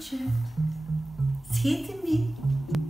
scheetje. Scheet je mee?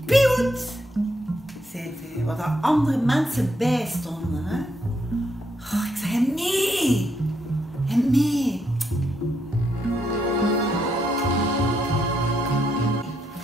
Pieuwt! zei hij, wat er andere mensen bij stonden. Hè? Oh, ik zei, nee! En nee!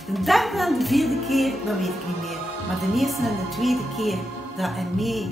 De derde en de vierde keer, dat weet ik niet meer. Maar de eerste en de tweede keer dat hij mee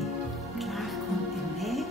klaar kwam in mij,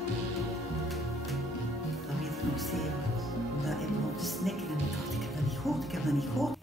dat weet ik nog zeer ik heb dat niet gehoord.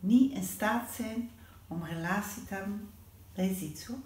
Niet in staat zijn om relatie te hebben, dat is iets hoor.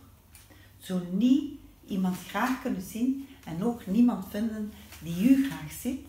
Zo niet iemand graag kunnen zien en ook niemand vinden die u graag ziet,